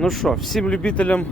Ну що, всім любителям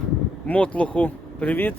мотлоху привіт.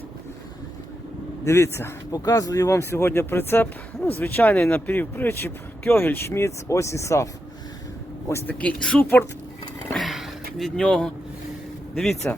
Дивіться, показую вам сьогодні прицеп. Ну, звичайний напівпричіп, Кьогель, Шміц, ось САФ. Ось такий супорт від нього. Дивіться,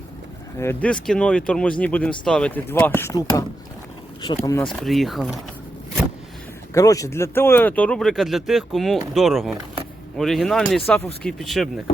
е, диски нові тормозні будемо ставити, два штука. Що там у нас приїхало? Коротше, для того, то рубрика для тих, кому дорого. Оригінальний сафовський підшипник.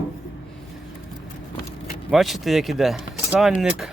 Бачите, як іде? Сальник,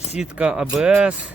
сітка АБС.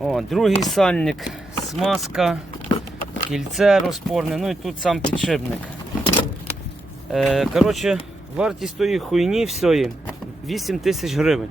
О, другий сальник, смазка, кільце розпорне, ну і тут сам підшипник. Е, коротше, вартість тої хуйні всьої 8 тисяч гривень.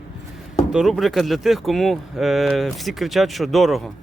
То рубрика для тих, кому е, всі кричать, що дорого.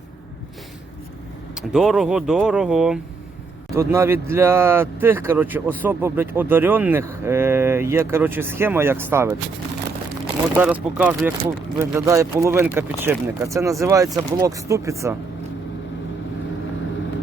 Дорого, дорого. Тут навіть для тих коротше, особо блядь, одаренних е, є коротше, схема, як ставити. От зараз покажу, як виглядає половинка підшипника. Це називається блок ступіця.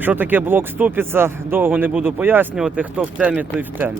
Що таке блок ступіця, довго не буду пояснювати, хто в темі, той в темі.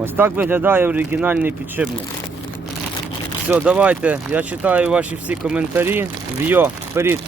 Ось так виглядає оригінальний підшипник. Все, давайте, я читаю ваші всі коментарі. Вйо, вперед.